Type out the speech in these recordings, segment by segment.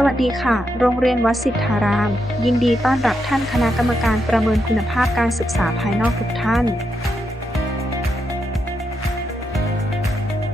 สวัสดีค่ะ โรงเรียนวัดสิทธาราม ยินดีต้อนรับท่านคณะกรรมการประเมินคุณภาพการศึกษาภายนอกทุกท่าน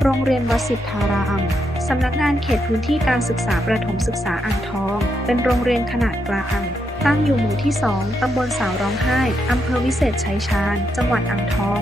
โรงเรียนวัดสิทธาราม สำนักงานเขตพื้นที่การศึกษาประถมศึกษาอ่างทอง เป็นโรงเรียนขนาดกลาง ตั้งอยู่หมู่ที่ 2 ตำบลสาวร้องไห้ อำเภอวิเศษชัยชาญ จังหวัดอ่างทอง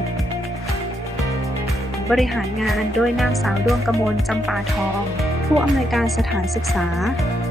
บริหารงานโดยนางสาวดวงกมลจำปาทอง ผู้อำนวยการสถานศึกษา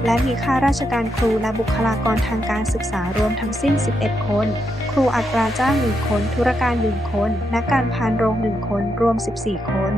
และมีข้าราชการครูและบุคลากรทางการศึกษารวมทั้งสิ้น 11 คน ครูอัตราจ้าง 1 คน ธุรการ 1 คน นักการพานโรง 1 คน รวม 14 คน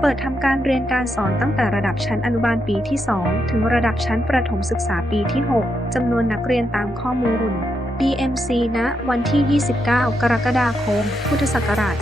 เปิดทำการเรียนการสอนตั้งแต่ระดับชั้นอนุบาลปีที่ 2 ถึงระดับชั้นประถมศึกษาปีที่ 6จำนวนนักเรียนตามข้อมูล DMC ณ วันที่ 29 กรกฎาคม พุทธศักราช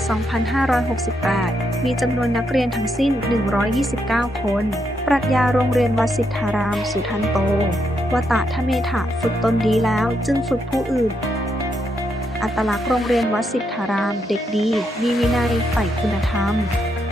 2568 มีจำนวนนักเรียนทั้งสิ้น 129 คน ปรัชญาโรงเรียนวัดสิทธาราม สุทันโต วตะทเมถะฝึกตนดีแล้วจึงฝึกผู้อื่น อัตลักษณ์โรงเรียนวัดสิทธาราม เด็กดี มีวินัยใฝ่คุณธรรม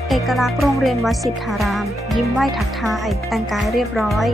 เอกลักษณ์โรงเรียนวัดสิทธาราม ยิ้มไหว้ทักทาย แต่งกายเรียบร้อย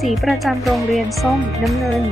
สีประจำโรงเรียนส้มน้ำเงิน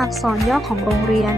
อักษรย่อของโรงเรียน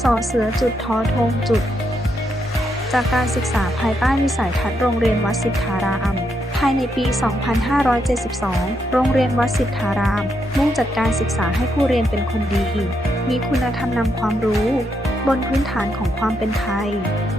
สอเสือจุดทอทงจุด จากการศึกษาภายใต้วิสัยทัศน์โรงเรียนวัดสิทธารามภายในปี 2572 โรงเรียนวัดสิทธาราม มุ่งจัดการศึกษาให้ผู้เรียนเป็นคนดี มีคุณธรรมนำความรู้ บนพื้นฐานของความเป็นไทย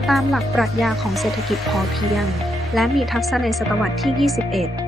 ตามหลักปรัชญาของเศรษฐกิจพอเพียง และมีทักษะในศตวรรษที่ 21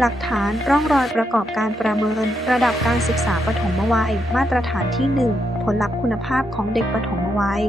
หลักฐานร่องรอยประกอบการประเมิน ระดับการศึกษาปฐมวัย มาตรฐานที่ 1 ผลลัพธ์คุณภาพของเด็กปฐมวัย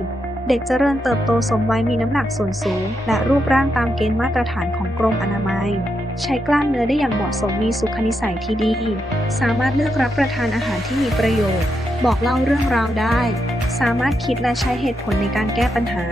เด็กเจริญเติบโตสมวัยมีน้ำหนักส่วนสูง และรูปร่างตามเกณฑ์มาตรฐานของกรมอนามัย ใช้กล้ามเนื้อได้อย่างเหมาะสมมีสุขนิสัยที่ดี สามารถเลือกรับประทานอาหารที่มีประโยชน์ บอกเล่าเรื่องราวได้ สามารถคิดและใช้เหตุผลในการแก้ปัญหา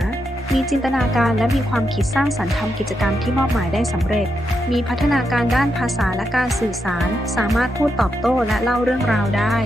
มีจินตนาการและมีความคิดสร้างสรรค์ทำกิจกรรมที่มอบหมายได้สำเร็จ มีพัฒนาการด้านภาษาและการสื่อสาร สามารถพูดตอบโต้และเล่าเรื่องราวได้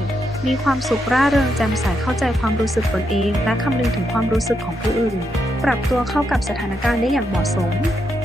มีความสุขร่าเริงแจ่มใสเข้าใจความรู้สึกตนเอง และคำนึงถึงความรู้สึกของผู้อื่น ปรับตัวเข้ากับสถานการณ์ได้อย่างเหมาะสม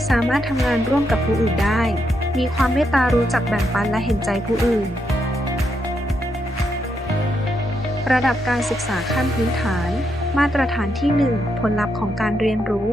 สามารถทำงานร่วมกับผู้อื่นได้ มีความเมตตารู้จักแบ่งปันและเห็นใจผู้อื่นระดับการศึกษาขั้นพื้นฐาน มาตรฐานที่ 1 ผลลัพธ์ของการเรียนรู้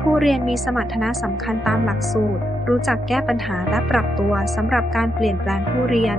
ผู้เรียนมีสมรรถนะสำคัญตามหลักสูตร รู้จักแก้ปัญหาและปรับตัวสำหรับการเปลี่ยนแปลงผู้เรียน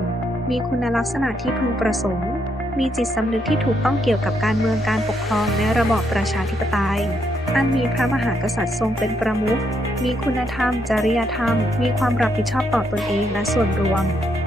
มีคุณลักษณะที่พึงประสงค์ มีจิตสำนึกที่ถูกต้องเกี่ยวกับการเมืองการปกครองในระบอบประชาธิปไตย อันมีพระมหากษัตริย์ทรงเป็นประมุข มีคุณธรรม จริยธรรม มีความรับผิดชอบต่อตนเองและส่วนรวม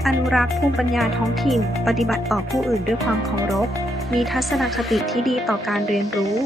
อนุรักษ์ภูมิปัญญาท้องถิ่น ปฏิบัติต่อผู้อื่นด้วยความเคารพ มีทัศนคติที่ดีต่อการเรียนรู้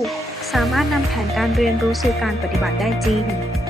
สามารถนำแผนการเรียนรู้สู่การปฏิบัติได้จริง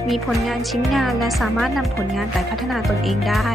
มีผลงานชิ้นงานและสามารถนำผลงานไปพัฒนาตนเองได้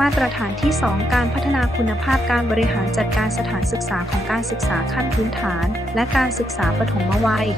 มาตรฐานที่ 2 การพัฒนาคุณภาพการบริหารจัดการสถานศึกษาของการศึกษาขั้นพื้นฐาน และการศึกษาปฐมวัย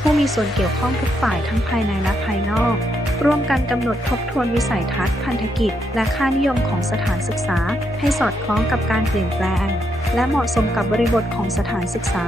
ผู้มีส่วนเกี่ยวข้องทุกฝ่ายทั้งภายในและภายนอก ร่วมกันกำหนดทบทวนวิสัยทัศน์พันธกิจ และค่านิยมของสถานศึกษา ให้สอดคล้องกับการเปลี่ยนแปลง และเหมาะสมกับบริบทของสถานศึกษา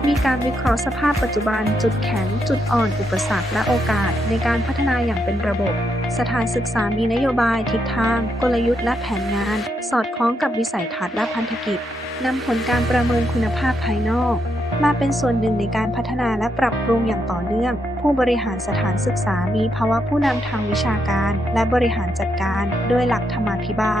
มีการวิเคราะห์สภาพปัจจุบัน จุดแข็ง จุดอ่อน อุปสรรค และโอกาส ในการพัฒนาอย่างเป็นระบบ สถานศึกษามีนโยบาย ทิศทาง กลยุทธ์และแผนงาน สอดคล้องกับวิสัยทัศน์และพันธกิจนำผลการประเมินคุณภาพภายนอก มาเป็นส่วนหนึ่งในการพัฒนาและปรับปรุงอย่างต่อเนื่อง ผู้บริหารสถานศึกษามีภาวะผู้นำทางวิชาการ และบริหารจัดการ โดยหลักธรรมาภิบา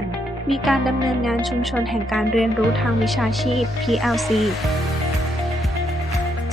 ล มีการดำเนินงานชุมชนแห่งการเรียนรู้ทางวิชาชีพ PLC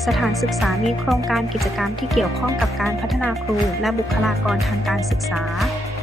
สถานศึกษามีโครงการกิจกรรมที่เกี่ยวข้องกับการพัฒนาครู และบุคลากรทางการศึกษา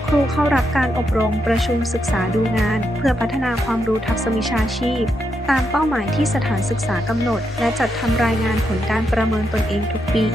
ครูเข้ารับการอบรมประชุมศึกษาดูงาน เพื่อพัฒนาความรู้ทักษะวิชาชีพ ตามเป้าหมายที่สถานศึกษากำหนด และจัดทำรายงานผลการประเมินตนเองทุกปี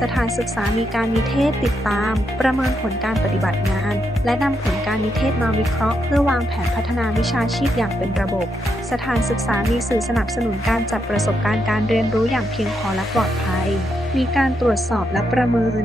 สถานศึกษามีการนิเทศติดตาม ประเมินผลการปฏิบัติงาน และนำผลการนิเทศมาวิเคราะห์ เพื่อวางแผนพัฒนาวิชาชีพอย่างเป็นระบบ สถานศึกษามีสื่อสนับสนุนการจัดประสบการณ์การเรียนรู้อย่างเพียงพอและปลอดภัย มีการตรวจสอบและประเมิน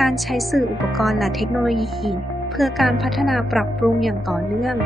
การใช้สื่ออุปกรณ์และเทคโนโลยี เพื่อการพัฒนาปรับปรุงอย่างต่อเนื่อง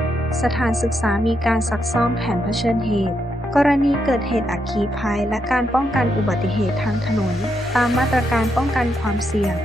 สถานศึกษามีการซักซ้อมแผนเผชิญเหตุกรณีเกิดเหตุอัคคีภัย และการป้องกันอุบัติเหตุทางถนน ตามมาตรการป้องกันความเสี่ยง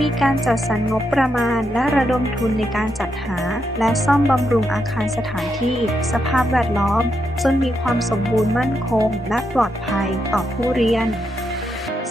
มีการจัดสรรงบประมาณ และระดมทุนในการจัดหา และซ่อมบำรุงอาคารสถานที่ สภาพแวดล้อม จนมีความสมบูรณ์มั่นคง และปลอดภัยต่อผู้เรียน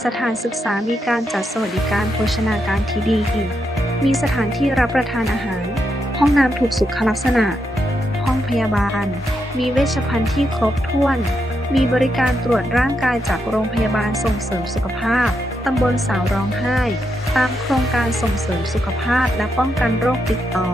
สถานศึกษามีการจัดสวัสดิการโภชนาการที่ดี มีสถานที่รับประทานอาหาร ห้องน้ำถูกสุขลักษณะ ห้องพยาบาล มีเวชภัณฑ์ที่ครบถ้วน มีบริการตรวจร่างกายจากโรงพยาบาลส่งเสริมสุขภาพ ตำบลสาวร้องไห้ โครงการส่งเสริมสุขภาพและป้องกันโรคติดต่อ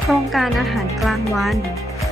โครงการอาหารกลางวัน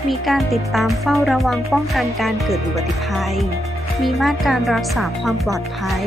มีการติดตามเฝ้าระวังป้องกันการเกิดอุบัติภัย มีมาตรการรักษาความปลอดภัย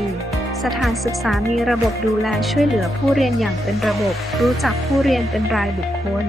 สถานศึกษามีระบบดูแลช่วยเหลือผู้เรียนอย่างเป็นระบบ รู้จักผู้เรียนเป็นรายบุคคล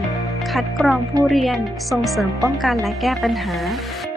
คัดกรองผู้เรียน ส่งเสริมป้องกันและแก้ปัญหา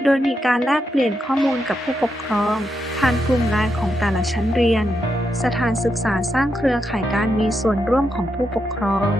โดยมีการแลกเปลี่ยนข้อมูลกับผู้ปกครอง ผ่านกลุ่มไลน์ของแต่ละชั้นเรียน สถานศึกษาสร้างเครือข่ายการมีส่วนร่วมของผู้ปกครอง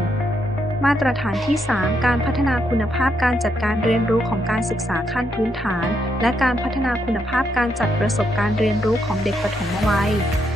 มาตรฐานที่ 3 การพัฒนาคุณภาพการจัดการเรียนรู้ของการศึกษาขั้นพื้นฐาน และการพัฒนาคุณภาพการจัดประสบการณ์เรียนรู้ของเด็กปฐมวัย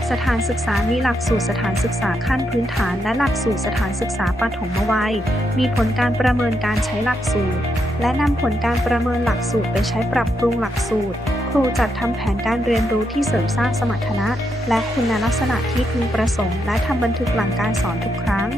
สถานศึกษามีหลักสูตรสถานศึกษาขั้นพื้นฐาน และหลักสูตรสถานศึกษาปฐมวัย มีผลการประเมินการใช้หลักสูตร และนำผลการประเมินหลักสูตรไปใช้ปรับปรุงหลักสูตร ครูจัดทำแผนการเรียนรู้ที่เสริมสร้างสมรรถนะ และคุณลักษณะที่พึงประสงค์ และทำบันทึกหลังการสอนทุกครั้ง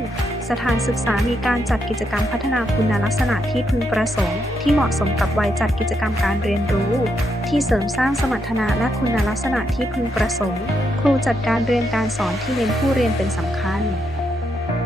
สถานศึกษามีการจัดกิจกรรมพัฒนาคุณลักษณะที่พึงประสงค์ ที่เหมาะสมกับวัยจัดกิจกรรมการเรียนรู้ ที่เสริมสร้างสมรรถนะและคุณลักษณะที่พึงประสงค์ ครูจัดการเรียนการสอนที่เน้นผู้เรียนเป็นสำคัญ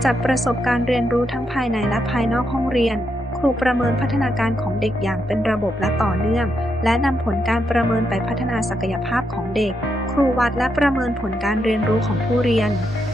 จัดประสบการณ์เรียนรู้ทั้งภายในและภายนอกห้องเรียน ครูประเมินพัฒนาการของเด็กอย่างเป็นระบบและต่อเนื่อง และนำผลการประเมินไปพัฒนาศักยภาพของเด็ก ครูวัดและประเมินผลการเรียนรู้ของผู้เรียน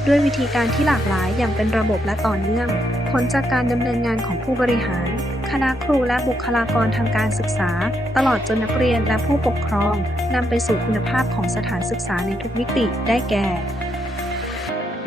ด้วยวิธีการที่หลากหลายอย่างเป็นระบบและต่อเนื่อง ผลจากการดำเนินงานของผู้บริหาร คณะครูและบุคลากรทางการศึกษา ตลอดจนนักเรียนและผู้ปกครองนำไปสู่คุณภาพของสถานศึกษาในทุกมิติได้แก่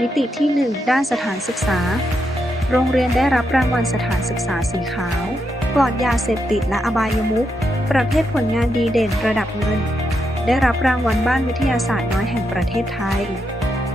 มิติที่ 1 ด้านสถานศึกษา โรงเรียนได้รับรางวัลสถานศึกษาสีขาว ปลอดยาเสพติดและอบายมุข ประเภทผลงานดีเด่นระดับเงิน ได้รับรางวัลบ้านวิทยาศาสตร์น้อยแห่งประเทศไทย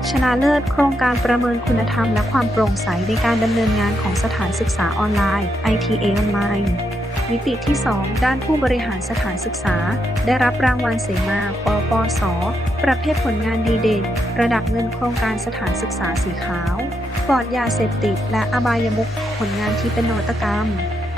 ชนะเลิศโครงการประเมินคุณธรรมและความโปร่งใสในการดำเนินงานของสถานศึกษาออนไลน์ ITA Online มิติที่ 2 ด้านผู้บริหารสถานศึกษา ได้รับรางวัลเสมาปปส ประเภทผลงานดีเด่น ระดับเงินโครงการสถานศึกษาสีขาว ปลอดยาเสพติด และอบายมุขผลงานที่เป็นนวัตกรรม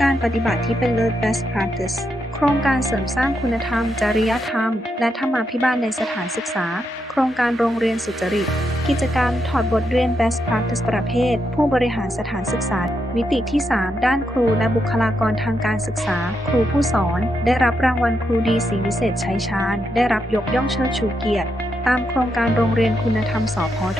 การปฏิบัติที่เป็นเลิศ best practice ครงการเสริมสร้างคุณธรรม จริยธรรม และธรรมาภิบาลในสถานศึกษา โครงการโรงเรียนสุจริต กิจกรรมถอดบทเรียน best practice ประเภท ผู้บริหารสถานศึกษา มิติที่ 3 ด้านครูและบุคลากรทางการศึกษา ครูผู้สอน ได้รับรางวัลครูดีศรีวิเศษชัยชาญ ได้รับยกย่องเชิดชูเกียรติ ตามโครงการโรงเรียนคุณธรรมสพ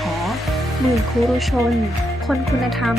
ทหมื่นครูรุชน คนคุณธรรม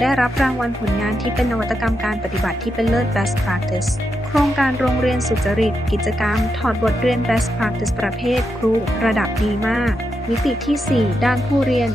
ได้รับรางวัลผลงานที่เป็นนวัตกรรมการปฏิบัติที่เป็นเลิศ best practice ครงการโรงเรียนสุจริต กิจกรรม ถอดบทเรียน best practice ประเภท ครู ระดับดีมาก มิติที่ 4 ด้านผู้เรียน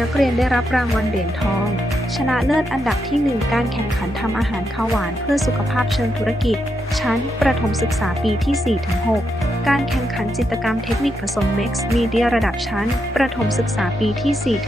นักเรียนได้รับรางวัลเหรียญทอง ชนะเลิศอันดับที่ 1 การแข่งขันทำอาหารข้าวหวานเพื่อสุขภาพเชิงธุรกิจ ชั้น ประถมศึกษาปีที่ 4-6การแข่งขันจิตกรรมเทคนิคผสม Mix Media ระดับชั้น ประถมศึกษาปีที่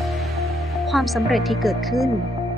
4-6 ความสำเร็จที่เกิดขึ้น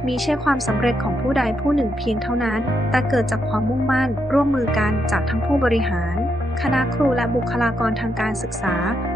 มีใช่ความสำเร็จของผู้ใดผู้หนึ่งเพียงเท่านั้น แต่เกิดจากความมุ่งมั่น ร่วมมือกันจากทั้งผู้บริหาร คณะครูและบุคลากรทางการศึกษา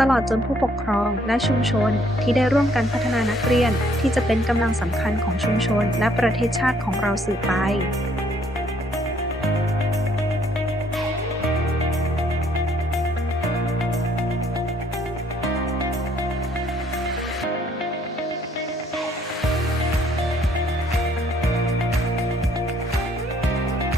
ตลอดจนผู้ปกครองและชุมชน ที่ได้ร่วมกันพัฒนานักเรียน ที่จะเป็นกำลังสำคัญของชุมชน และประเทศชาติของเราสืบไป